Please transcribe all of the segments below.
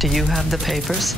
Do you have the papers?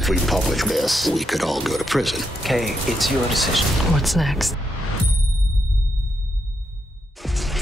If we publish this, we could all go to prison. Okay, it's your decision. What's next?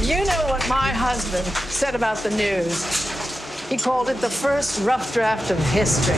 You know what my husband said about the news. He called it the first rough draft of history.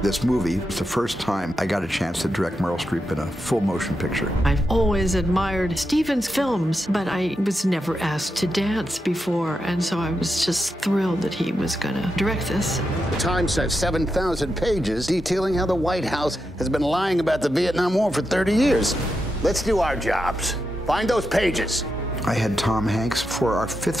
This movie was the first time I got a chance to direct Meryl Streep in a full motion picture. I've always admired Steven's films, but I was never asked to dance before, and so I was just thrilled that he was going to direct this. The Times says 7,000 pages detailing how the White House has been lying about the Vietnam War for 30 years. Let's do our jobs. Find those pages. I had Tom Hanks for our fifth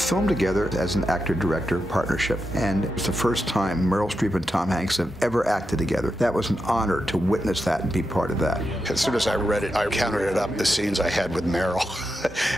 film together as an actor-director partnership, and it's the first time Meryl Streep and Tom Hanks have ever acted together. That was an honor to witness that and be part of that. As soon as I read it, I counted it up, the scenes I had with Meryl.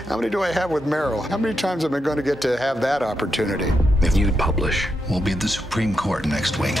How many do I have with Meryl? How many times am I going to get to have that opportunity? If you publish, we'll be at the Supreme Court next week.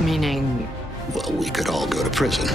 Meaning, Well, we could all go to prison.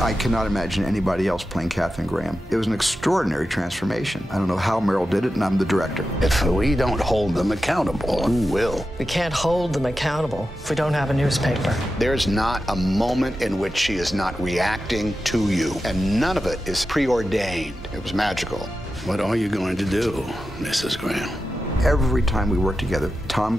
I cannot imagine anybody else playing Katharine Graham. It was an extraordinary transformation. I don't know how Meryl did it, and I'm the director. If we don't hold them accountable, who will? We can't hold them accountable if we don't have a newspaper. There's not a moment in which she is not reacting to you, and none of it is preordained. It was magical. What are you going to do, Mrs. Graham? Every time we work together, Tom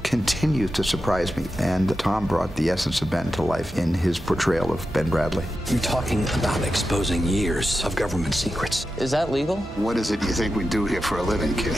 continues to surprise me, and Tom brought the essence of Ben to life in his portrayal of Ben Bradlee. You're talking about exposing years of government secrets. Is that legal? What is it you think we do here for a living, kid?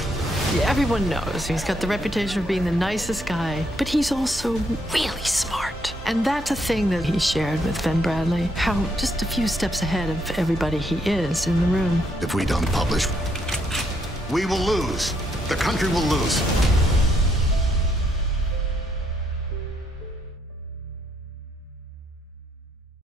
Yeah, everyone knows he's got the reputation of being the nicest guy, but he's also really smart. And that's a thing that he shared with Ben Bradlee, how just a few steps ahead of everybody he is in the room. If we don't publish, we will lose. The country will lose.